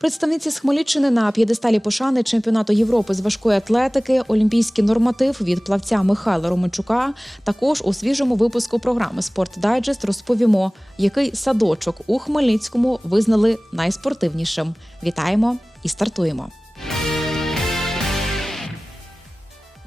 Представниці з Хмельниччини на п'єдесталі пошани чемпіонату Європи з важкої атлетики, олімпійський норматив від плавця Михайла Романчука. Також у свіжому випуску програми Спорт Дайджест розповімо, який садочок у Хмельницькому визнали найспортивнішим. Вітаємо і стартуємо.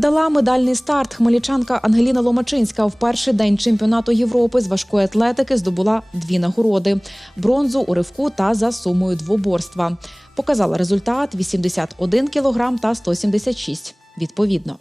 Дала медальний старт хмельничанка Ангеліна Ломачинська в перший день чемпіонату Європи з важкої атлетики здобула дві нагороди: бронзу у ривку та за сумою двоборства. Показала результат 81 кг та 176 відповідно.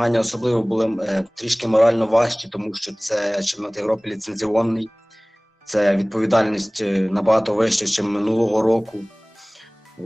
Змагання особливо були е, трішки морально важчі, тому що це чемпіонат Європи ліцензіонний. Це відповідальність е, набагато вища, ніж минулого року.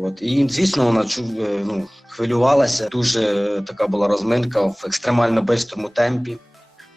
От. І, звісно, вона е, ну, хвилювалася. Дуже така була розминка в екстремально бистрому темпі,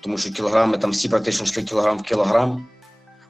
тому що кілограми там всі практично йшли кілограм в кілограм.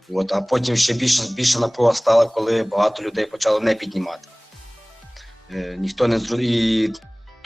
От. А потім ще більше, більше напруга стала, коли багато людей почали не піднімати. Е, ніхто не і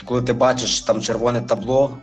коли ти бачиш там червоне табло,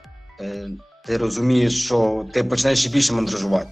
ти розумієш, що ти починаєш ще більше мандражувати.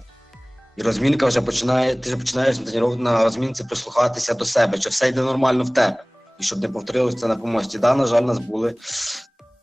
І розмінка вже починає, ти вже починаєш на на розмінці прислухатися до себе, чи все йде нормально в тебе. І щоб не повторилося на помості. Да, на жаль, у нас були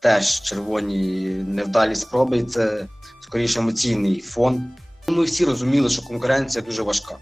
теж червоні невдалі спроби, і це скоріше емоційний фон. Ми всі розуміли, що конкуренція дуже важка.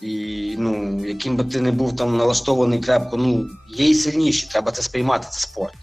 І ну, яким би ти не був там налаштований крепко, ну є і сильніші, треба це сприймати, це спорт.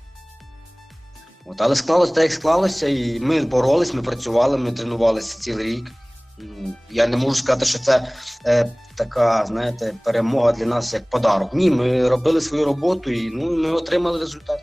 От, але склалося так, як склалося, і ми боролись, ми працювали, ми тренувалися цілий рік. Ну, я не можу сказати, що це е, така, знаєте, перемога для нас як подарок. Ні, ми робили свою роботу і ну, ми отримали результат.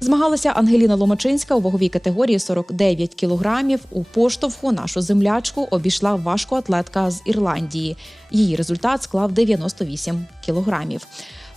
Змагалася Ангеліна Ломачинська у ваговій категорії 49 кілограмів. У поштовху нашу землячку обійшла важкоатлетка з Ірландії. Її результат склав 98 кілограмів.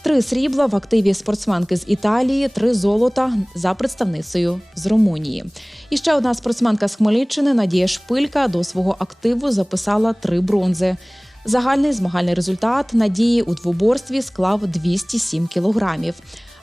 Три срібла в активі спортсменки з Італії, три золота за представницею з Румунії. І ще одна спортсменка з Хмельниччини Надія Шпилька до свого активу записала три бронзи. Загальний змагальний результат Надії у двоборстві склав 207 кілограмів.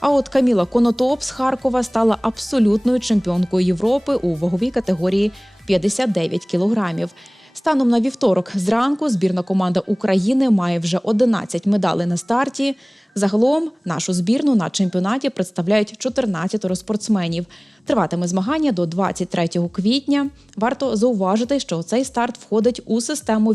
А от Каміла Конотоп з Харкова стала абсолютною чемпіонкою Європи у ваговій категорії 59 кілограмів. Станом на вівторок зранку збірна команда України має вже 11 медалей на старті. Загалом нашу збірну на чемпіонаті представляють 14 спортсменів. Триватиме змагання до 23 квітня. Варто зауважити, що цей старт входить у систему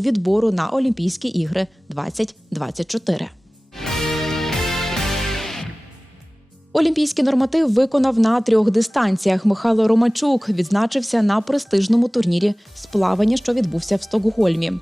відбору на Олімпійські ігри 2024. Олімпійський норматив виконав на трьох дистанціях. Михайло Ромачук відзначився на престижному турнірі з плавання, що відбувся в Стокгольмі.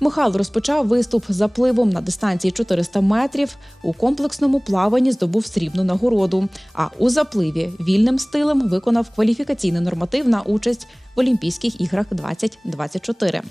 Михайло розпочав виступ запливом на дистанції 400 метрів. У комплексному плаванні здобув срібну нагороду. А у запливі вільним стилем виконав кваліфікаційний норматив на участь в Олімпійських іграх 2024.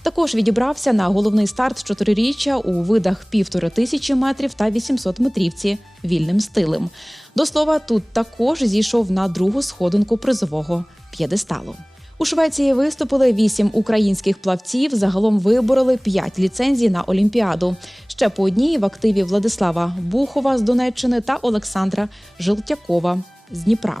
Також відібрався на головний старт чотириріччя у видах півтори тисячі метрів та 800 метрівці вільним стилем. До слова, тут також зійшов на другу сходинку призового п'єдесталу. У Швеції виступили вісім українських плавців. Загалом вибороли п'ять ліцензій на Олімпіаду. Ще по одній в активі Владислава Бухова з Донеччини та Олександра Жилтякова з Дніпра.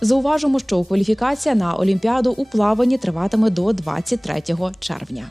Зауважимо, що кваліфікація на Олімпіаду у плаванні триватиме до 23 червня.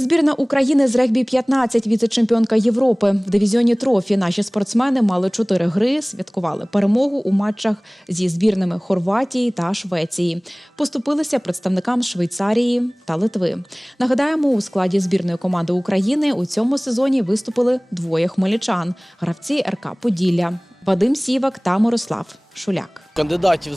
Збірна України з регбі 15 віце-чемпіонка Європи в дивізіоні трофі. Наші спортсмени мали чотири гри, святкували перемогу у матчах зі збірними Хорватії та Швеції. Поступилися представникам Швейцарії та Литви. Нагадаємо, у складі збірної команди України у цьому сезоні виступили двоє хмельничан гравці РК Поділля Вадим Сівак та Мирослав Шуляк. Кандидатів в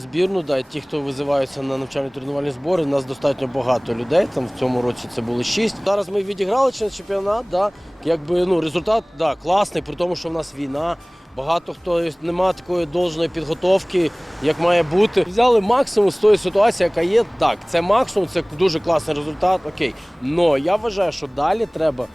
збірну, да, ті, хто визиваються на навчальні тренувальні збори, нас достатньо багато людей. Там в цьому році це було шість. Зараз ми відіграли чемпіонат. Да, якби ну результат да, класний, при тому, що в нас війна. Багато хто немає такої должної підготовки, як має бути. Взяли максимум з тої ситуації, яка є. Так, це максимум, це дуже класний результат. Окей. Но я вважаю, що далі треба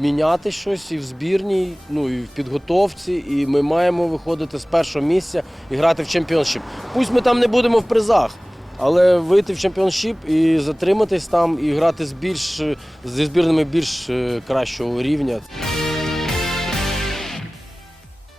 міняти щось і в збірній, ну і в підготовці. І ми маємо виходити з першого місця і грати в чемпіоншіп. Пусть ми там не будемо в призах. Але вийти в чемпіоншіп і затриматись там, і грати з більш зі збірними більш е, кращого рівня.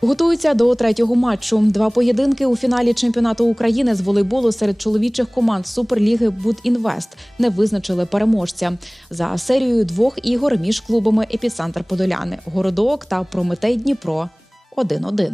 Готуються до третього матчу. Два поєдинки у фіналі чемпіонату України з волейболу серед чоловічих команд Суперліги Будінвест не визначили переможця за серією двох ігор між клубами Епіцентр Подоляни, Городок та Прометей Дніпро 1-1.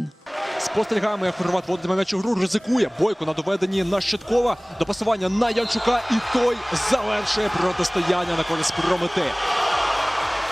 Спостерігаємо, як Хорват водить м'яч у гру, ризикує. Бойко на доведенні на Щиткова, до пасування на Янчука, і той завершує протистояння на користь Прометея.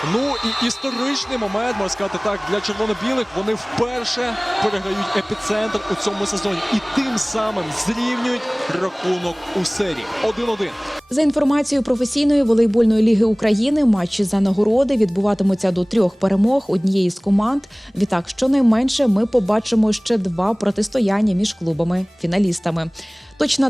Ну і історичний момент, можна сказати так, для червоно-білих. Вони вперше переграють епіцентр у цьому сезоні і тим самим зрівнюють рахунок у серії. 1-1. За інформацією професійної волейбольної ліги України, матчі за нагороди відбуватимуться до трьох перемог однієї з команд. Відтак, щонайменше, ми побачимо ще два протистояння між клубами фіналістами. Точна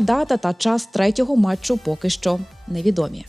дата та час третього матчу поки що невідомі.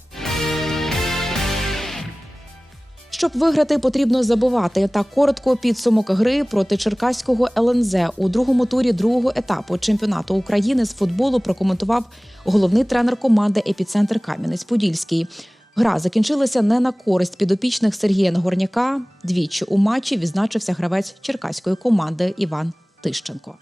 Щоб виграти, потрібно забувати та коротко підсумок гри проти черкаського ЛНЗ у другому турі другого етапу чемпіонату України з футболу прокоментував головний тренер команди Епіцентр Кам'янець-Подільський. Гра закінчилася не на користь підопічних Сергія Нагорняка. Двічі у матчі відзначився гравець черкаської команди Іван Тищенко.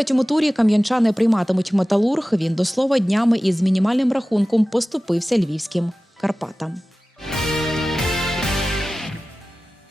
Третьому турі кам'янчани прийматимуть металург. Він до слова днями із мінімальним рахунком поступився львівським Карпатам.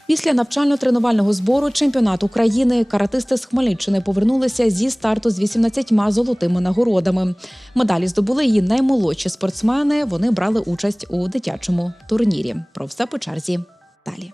Після навчально-тренувального збору чемпіонат України каратисти з Хмельниччини повернулися зі старту з 18 золотими нагородами. Медалі здобули її наймолодші спортсмени. Вони брали участь у дитячому турнірі. Про все по черзі далі.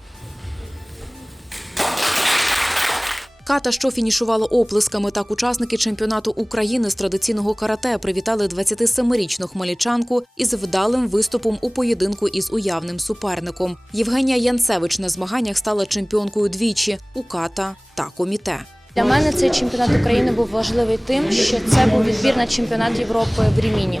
Ката, що фінішувала оплесками, так учасники чемпіонату України з традиційного карате привітали 27-річну хмельничанку із вдалим виступом у поєдинку із уявним суперником. Євгенія Янцевич на змаганнях стала чемпіонкою двічі у ката та коміте. Для мене цей чемпіонат України був важливий тим, що це був відбір на чемпіонат Європи в Ріміні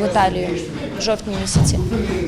в Італію в жовтні місяці.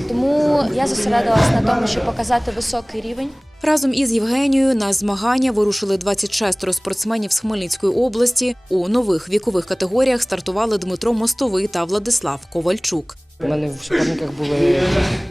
Тому я зосередилась на тому, щоб показати високий рівень. Разом із Євгенією на змагання вирушили 26 спортсменів з Хмельницької області. У нових вікових категоріях стартували Дмитро Мостовий та Владислав Ковальчук. У мене в суперниках були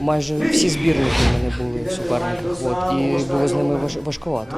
майже всі збірники в мене були в суперниках. От, і було з ними важ- важкувато.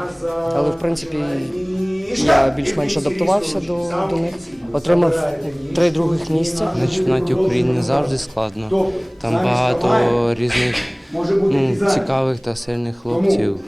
Але в принципі я більш-менш адаптувався до, до них. Отримав три других місця. На чемпіонаті України не завжди складно. Там багато різних ну, цікавих та сильних хлопців.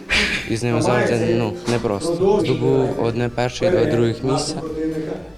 І з ними завжди ну, непросто. Здобув одне перше і два других місця.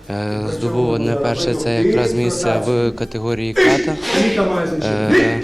Е, Здобув одне перше це якраз місце в категорії ката. Е,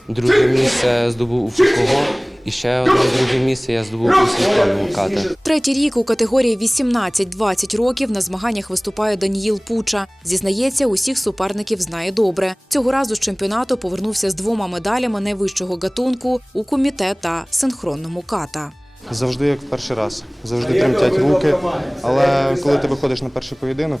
Друге місце здобув у ФКО. І ще одне друге місце я здобув у світовому ката. Третій рік у категорії 18-20 років на змаганнях виступає Даніїл Пуча. Зізнається, усіх суперників знає добре. Цього разу з чемпіонату повернувся з двома медалями найвищого гатунку у комітет та синхронному ката. Завжди як в перший раз. Завжди тремтять руки. Але коли ти виходиш на перший поєдинок,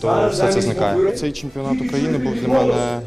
то все це зникає. Цей чемпіонат України був для мене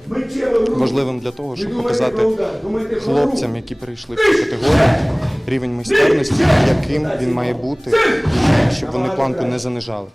важливим для того, щоб показати хлопцям, які перейшли в цю категорію, рівень майстерності, яким він має бути, щоб вони планку не занижали.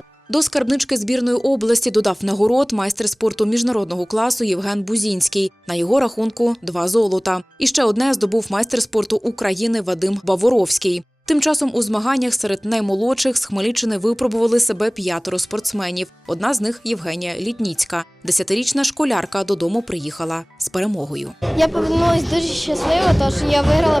До скарбнички збірної області додав нагород майстер спорту міжнародного класу Євген Бузінський. На його рахунку два золота. І ще одне здобув майстер спорту України Вадим Баворовський. Тим часом у змаганнях серед наймолодших з Хмельниччини випробували себе п'ятеро спортсменів. Одна з них Євгенія Літніцька. Десятирічна школярка додому приїхала з перемогою. Я повернулася дуже щаслива, тому що я виграла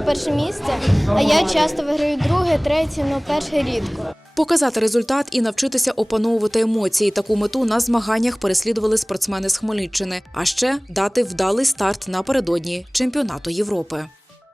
перше місце, а я часто виграю друге, третє, але перше рідко. Показати результат і навчитися опановувати емоції. Таку мету на змаганнях переслідували спортсмени з Хмельниччини. А ще дати вдалий старт напередодні чемпіонату Європи.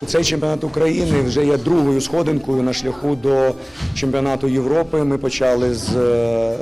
Цей чемпіонат України вже є другою сходинкою на шляху до чемпіонату Європи. Ми почали з е,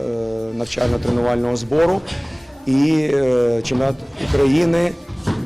навчально-тренувального збору і е, чемпіонат України.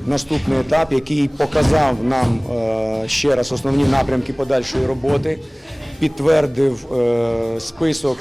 Наступний етап, який показав нам е, ще раз основні напрямки подальшої роботи. підтвердив е, список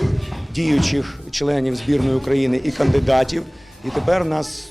діючих членів збірної України і кандидатів. І тепер у нас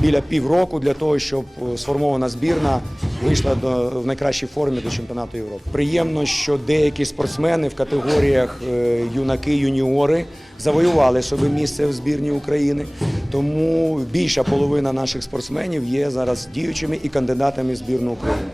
біля півроку для того, щоб е, сформована збірна вийшла до, в найкращій формі до чемпіонату Європи. Приємно, що деякі спортсмени в категоріях е, юнаки, юніори завоювали собі місце в збірні України. Тому більша половина наших спортсменів є зараз діючими і кандидатами в збірну України.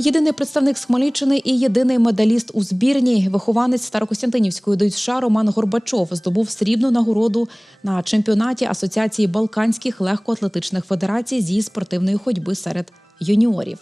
Єдиний представник з Хмельниччини і єдиний медаліст у збірні, вихованець Старокостянтинівської ДЮСШ Роман Горбачов здобув срібну нагороду на чемпіонаті Асоціації Балканських легкоатлетичних федерацій зі спортивної ходьби серед юніорів.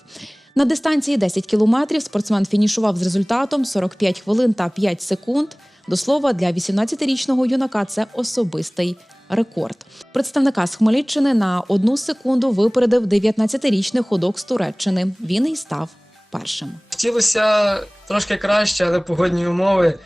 На дистанції 10 кілометрів спортсмен фінішував з результатом 45 хвилин та 5 секунд. До слова, для 18-річного юнака це особистий рекорд. Представника з Хмельниччини на одну секунду випередив 19-річний ходок з Туреччини. Він і став першим. Хотілося трошки краще, але погодні умови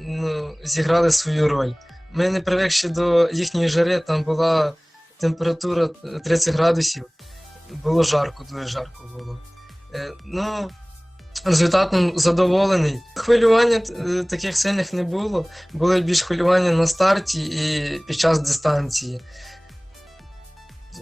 ну, зіграли свою роль. Ми не привикші до їхньої жари, там була температура 30 градусів, було жарко, дуже жарко було. Е, Ну, результатом задоволений. Хвилювання е, таких сильних не було. Були більш хвилювання на старті і під час дистанції.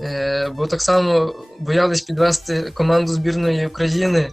Е, Бо так само боялись підвести команду збірної України,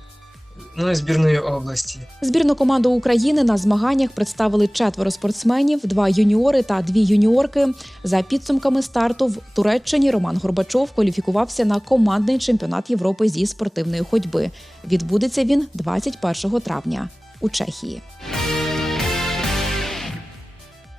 ну і збірної області. Збірну команду України на змаганнях представили четверо спортсменів, два юніори та дві юніорки. За підсумками старту в Туреччині Роман Горбачов кваліфікувався на командний чемпіонат Європи зі спортивної ходьби. Відбудеться він 21 травня у Чехії.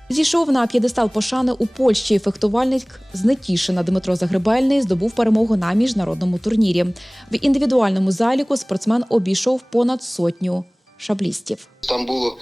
Зійшов на п'єдестал пошани у Польщі. Фехтувальник з Нетішина Дмитро Загребельний здобув перемогу на міжнародному турнірі. В індивідуальному заліку спортсмен обійшов понад сотню шаблістів. Там було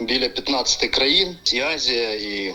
біля 15 країн, і Азія, і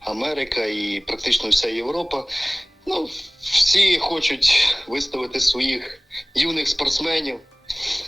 Америка, і практично вся Європа. Ну, всі хочуть виставити своїх юних спортсменів,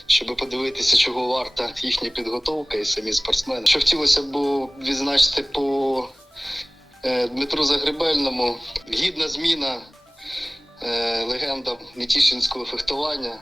щоб подивитися, чого варта їхня підготовка і самі спортсмени. Що хотілося б відзначити по е, Дмитру Загребельному, гідна зміна е, легендам Нетішинського фехтування.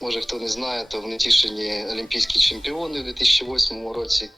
Може, хто не знає, то в Нетішині олімпійські чемпіони в 2008 році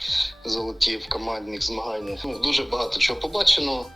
золоті в командних змаганнях. Ну, дуже багато чого побачено.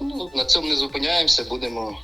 Ну, на цьому не зупиняємося, будемо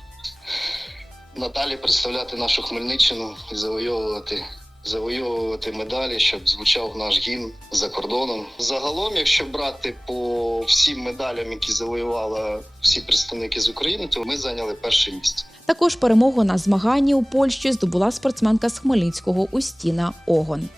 надалі представляти нашу Хмельниччину і завойовувати. Завойовувати медалі, щоб звучав наш гімн за кордоном. Загалом, якщо брати по всім медалям, які завоювали всі представники з України, то ми зайняли перше місце. Також перемогу на змаганні у Польщі здобула спортсменка з Хмельницького Устіна Огон.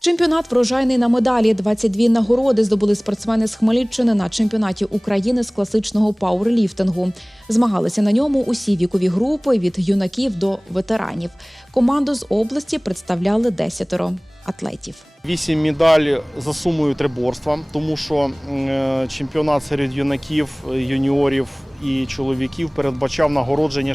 Чемпіонат врожайний на медалі. 22 нагороди здобули спортсмени з Хмельниччини на чемпіонаті України з класичного пауерліфтингу. Змагалися на ньому усі вікові групи від юнаків до ветеранів. Команду з області представляли десятеро атлетів. Вісім медалей за сумою триборства, тому що е, чемпіонат серед юнаків, юніорів і чоловіків передбачав нагородження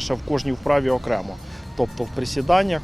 ще в кожній вправі окремо, тобто в присіданнях,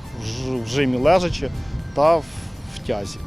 в жимі лежачи та в тязі.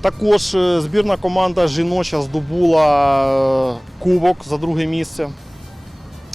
Також е, збірна команда жіноча здобула е, кубок за друге місце.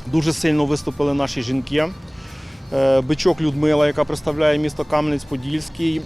Дуже сильно виступили наші жінки. Е, Бичок Людмила, яка представляє місто Кам'янець-Подільський,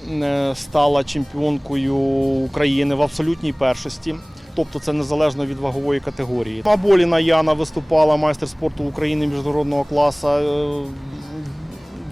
стала чемпіонкою України в абсолютній першості. Тобто це незалежно від вагової категорії. Аболіна Яна виступала майстер спорту України міжнародного класу.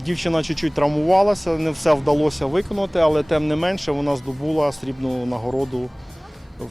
Е, Дівчина чуть-чуть травмувалася, не все вдалося виконати, але тим не менше вона здобула срібну нагороду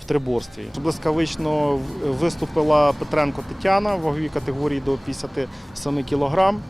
в триборстві. Блискавично виступила Петренко Тетяна в ваговій категорії до 57 кілограм.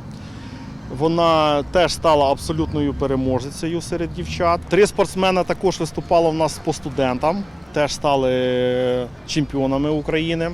Вона теж стала абсолютною переможницею серед дівчат. Три спортсмени також виступали в нас по студентам, теж стали чемпіонами України.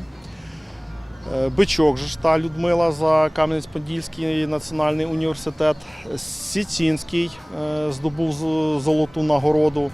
Е, Бичок Жишта Людмила за Кам'янець-Подільський національний університет. Сіцінський е, здобув золоту нагороду.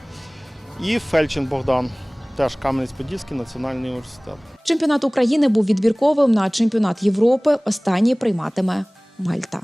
І Фельчин Богдан, теж Кам'янець-Подільський національний університет. Чемпіонат України був відбірковим на чемпіонат Європи. Останній прийматиме Мальта.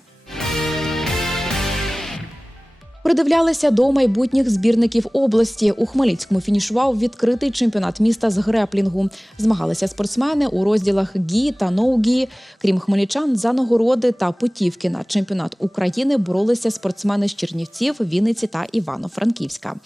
Придивлялися до майбутніх збірників області. У Хмельницькому фінішував відкритий чемпіонат міста з греплінгу. Змагалися спортсмени у розділах гі та ноу-гі. Крім хмельничан, за нагороди та путівки на чемпіонат України боролися спортсмени з Чернівців, Вінниці та Івано-Франківська.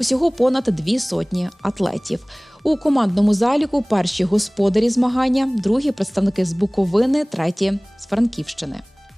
Усього понад дві сотні атлетів. У командному заліку перші господарі змагання, другі представники з Буковини, треті з Франківщини.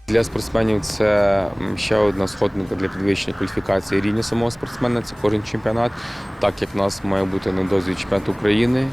Для спортсменів це ще одна сходинка для підвищення кваліфікації рівня самого спортсмена. Це кожен чемпіонат. Так як в нас має бути на досвід чемпіонат України,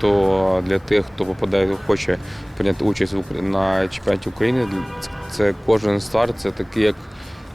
то для тих, хто попадає, хоче прийняти участь на чемпіонаті України, це кожен старт, це такий як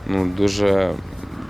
ну, дуже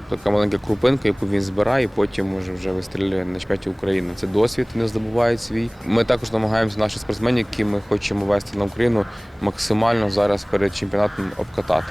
така маленька крупинка, яку він збирає, і потім може вже вистрілює на чемпіонаті України. Це досвід, не здобувають свій. Ми також намагаємося наших спортсменів, які ми хочемо вести на Україну, максимально зараз перед чемпіонатом обкатати,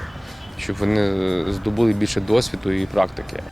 щоб вони е, здобули більше досвіду і практики.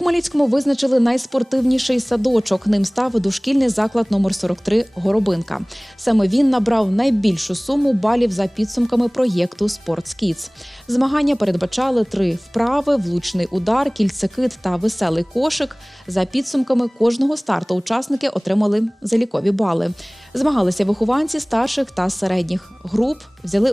Хмельницькому визначили найспортивніший садочок. Ним став дошкільний заклад номер 43 Горобинка. Саме він набрав найбільшу суму балів за підсумками проєкту «Спортскідс». Змагання передбачали три вправи: влучний удар, кільцекит та веселий кошик. За підсумками кожного старту учасники отримали залікові бали. Змагалися вихованці старших та середніх груп. Взяли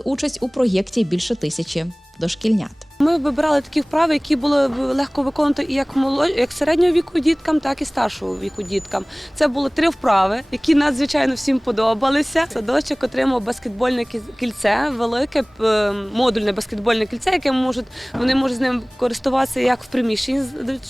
участь у проєкті більше тисячі дошкільнят. Ми вибирали такі вправи, які було б легко виконувати і як молод... як середнього віку діткам, так і старшого віку діткам. Це було три вправи, які надзвичайно всім подобалися. Садочок отримав баскетбольне кі- кільце, велике модульне баскетбольне кільце, яке можуть вони можуть з ним користуватися як в приміщенні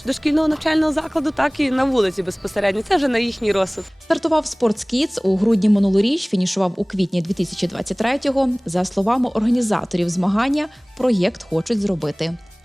дошкільного навчального закладу, так і на вулиці безпосередньо. Це вже на їхній розсуд. Стартував «Спортскідс» у грудні минулоріч, фінішував у квітні 2023-го. За словами організаторів змагання, проєкт хочуть зробити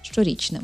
щорічним.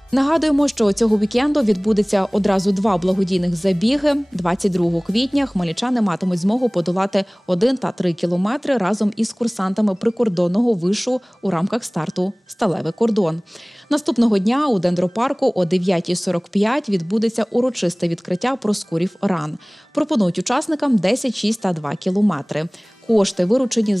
Нагадуємо, що цього вікенду відбудеться одразу два благодійних забіги. 22 квітня хмельничани матимуть змогу подолати 1 та 3 кілометри разом із курсантами прикордонного вишу у рамках старту Сталевий кордон. Наступного дня у дендропарку о 9.45 відбудеться урочисте відкриття проскурів ран. Пропонують учасникам 10, 6 та 2 кілометри. Кошти, виручені з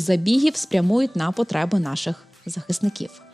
забігів, спрямують на потреби наших захисників.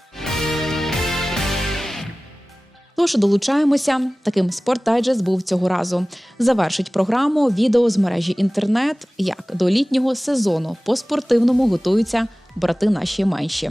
Тож долучаємося. Таким спортдайджест був цього разу. Завершить програму відео з мережі інтернет, як до літнього сезону по спортивному готуються брати наші менші.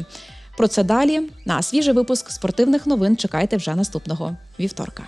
Про це далі на свіжий випуск спортивних новин чекайте вже наступного вівторка.